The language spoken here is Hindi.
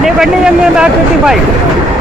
नहीं बढ़ने जाएँगे बात तो फिफ्टी फाइव